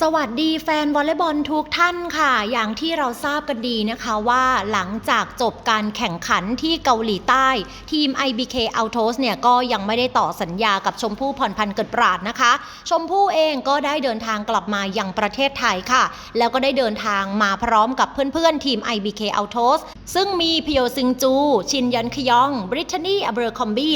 สวัสดีแฟนวอลเลย์บอลทุกท่านค่ะ อย่างที่เราทราบกันดีนะคะว่าหลังจากจบการแข่งขันที่เกาหลีใต้ ทีม IBK Autos เนี่ยก็ยังไม่ได้ต่อสัญญากับชมพู่พรพันธ์เกิดปราดนะคะ ชมพู่เองก็ได้เดินทางกลับมายังประเทศไทยค่ะ แล้วก็ได้เดินทางมาพร้อมกับเพื่อนๆ ทีม IBK Autos ซึ่งมีพโยซึงจู ชินยันคยอง บริทนีอเบอร์คอมบี้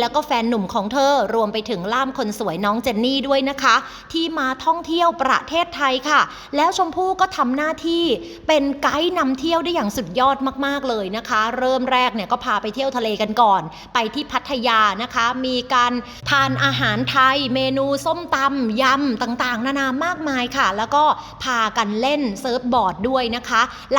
แล้วก็แฟนหนุ่มของเธอรวมไปถึงล่ามคนสวยน้องเจนนี่ด้วยนะคะ ที่มาท่องเที่ยวประเทศไทยค่ะ แล้วชมพู่ก็ทำหน้าที่เป็นไกด์นำเที่ยวได้อย่างสุดยอดมากๆเลยนะคะ เริ่มแรกเนี่ยก็พาไปเที่ยวทะเลกันก่อน ไปที่พัทยานะคะ มีการทานอาหารไทย เมนูส้มตำยำต่างๆ นานามากมายค่ะ แล้วก็พากันเล่นเซิร์ฟบอร์ดด้วยนะคะ ห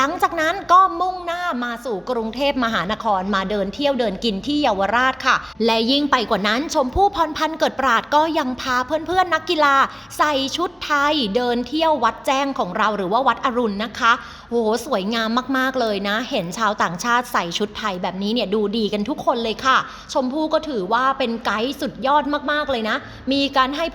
ลังจากนั้นก็มุ่งหน้ามาสู่กรุงเทพมหานครมาเดินเที่ยวเดินกินที่เยาวราชค่ะ และยิ่งไปกว่านั้นชมพู่พรพันธ์เกิดปราดก็ยังพาเพื่อนๆนักกีฬา ใส่ชุดไทยเดินเที่ยวเที่ยวัดแจ้งของเราหรือว่าวัดอรุณนะคะโหสวยงามมากๆเลยนะ เห็นชาวต่างชาติใส่ชุดไทยแบบนี้เนี่ยดูดีกันทุกคนเลยค่ะ ชมพู่ก็ถือว่าเป็นไกด์สุดยอดมากๆเลยนะ มีการให้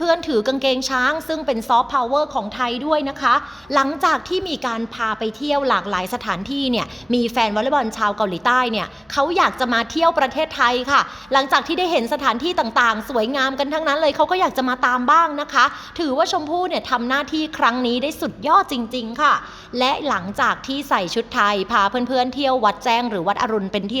เพื่อนๆถือกางเกงช้าง ซึ่งเป็นซอฟต์พาวเวอร์ของไทยด้วยนะคะ หลังจากที่มีการพาไปเที่ยวหลากหลายสถานที่เนี่ยมีแฟนวอลเลย์บอลชาวเกาหลีใต้เนี่ยเขาอยากจะมาเที่ยวประเทศไทยค่ะ หลังจากที่ได้เห็นสถานที่ต่างๆ สวยงามกันทั้งนั้นเลยเขาก็อยากจะมาตามบ้างนะคะ ถือว่าชมพู่เนี่ยทำหน้าที่ครั้งนี้ได้สุดยอดจริง ๆ ค่ะ และหลังจากที่ใส่ชุดไทยพาเพื่อนๆเที่ยววัดแจ้งหรือวัดอรุณเป็นที่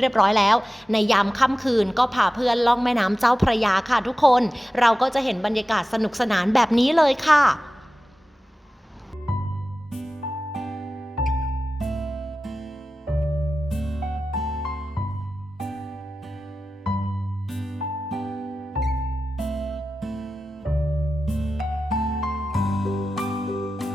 เรียบร้อยแล้ว ในยามค่ำคืนก็พาเพื่อนล่องแม่น้ำเจ้าพระยาค่ะทุกคน เราก็จะเห็นบรรยากาศสนุกสนานแบบนี้เลยค่ะ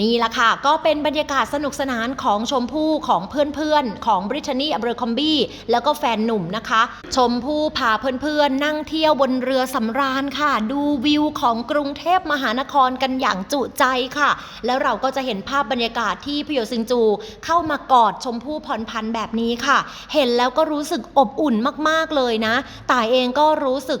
นี่แหละค่ะ ก็เป็นบรรยากาศสนุกสนานของชมพู่ของเพื่อนๆ ของบริทนีอเบอร์คอมบี้แล้วก็แฟนหนุ่มนะคะ ชมพู่พาเพื่อนๆ นั่งเที่ยวบนเรือสำราญค่ะ ดูวิวของกรุงเทพมหานครกันอย่างจุใจค่ะ แล้วเราก็จะเห็นภาพบรรยากาศที่พโยซิงจู เข้ามากอดชมพู่พรพันธ์แบบนี้ค่ะ เห็นแล้วก็รู้สึกอบอุ่นมากๆเลยนะต่ายเองก็รู้สึก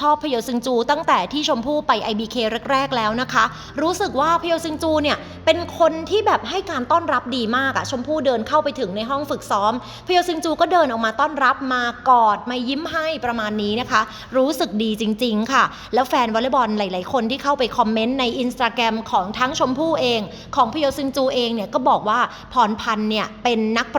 ชอบพโยซิงจู ตั้งแต่ที่ชมพู่ไป IBK แรกๆแล้วนะคะ รู้สึกว่าพโยซิงจูเนี่ยเป็นคนที่แบบให้การต้อนรับดีมากอะชมพู่เดินเข้าไปถึงในห้องฝึกซ้อมพโยซิงจูก็เดินออกมาต้อนรับมากอดมายิ้มให้ประมาณนี้นะคะ รู้สึกดีจริง ๆ ค่ะ แล้วแฟนวอลเลย์บอลหลาย ๆ คนที่เข้าไปคอมเมนต์ในอินสตาแกรมของทั้งชมพู่เอง ของพโยซิงจูเองเนี่ยก็บอกว่าพรพันธ์เนี่ยเป็นนักป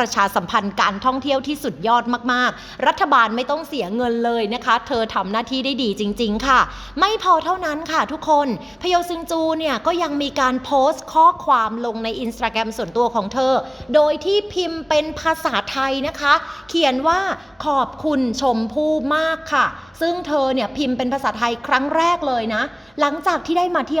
ระชาสัมพันธ์การท่องเที่ยวที่สุดยอดมาก ๆ รัฐบาลไม่ต้องเสียเงินเลยนะคะ เธอทำหน้าที่ได้ดีจริง ๆ ค่ะ ไม่พอเท่านั้นค่ะทุกคนพโยซิงจูเนี่ยก็ยังมีการโพสต์ข้อความความลงในอินสตาแกรมส่วนตัวของเธอ โดยที่พิมพ์เป็นภาษาไทยนะคะ เขียนว่าขอบคุณชมพู่มากค่ะ ซึ่งเธอเนี่ยพิมพ์เป็นภาษาไทยครั้งแรกเลยนะ หลังจากที่ได้มาเที่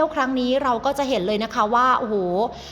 ยวครั้งนี้เราก็จะเห็นเลยนะคะว่าโอ้โห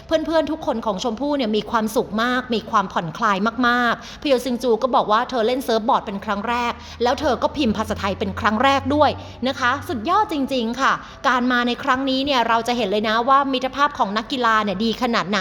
เพื่อนๆทุกคนของชมพู่เนี่ยมีความสุขมาก มีความผ่อนคลายมากๆพโยซิงจูก็บอกว่าเธอเล่นเซิร์ฟบอร์ดเป็นครั้งแรก แล้วเธอก็พิมพ์ภาษาไทยเป็นครั้งแรกด้วยนะคะ สุดยอดจริง ๆค่ะ การมาในครั้งนี้เนี่ยเราจะเห็นเลยนะว่ามิตรภาพของนักกีฬาเนี่ยดีขนาดไหน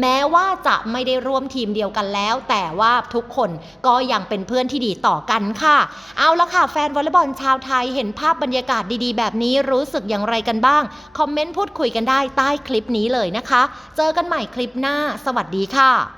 แม้ว่าจะไม่ได้ร่วมทีมเดียวกันแล้ว แต่ว่าทุกคนก็ยังเป็นเพื่อนที่ดีต่อกันค่ะ เอาละค่ะแฟนวอลเลย์บอลชาวไทยเห็นภาพบรรยากาศดีๆ แบบนี้รู้สึกอย่างไรกันบ้าง คอมเมนต์พูดคุยกันได้ใต้คลิปนี้เลยนะคะ เจอกันใหม่คลิปหน้า สวัสดีค่ะ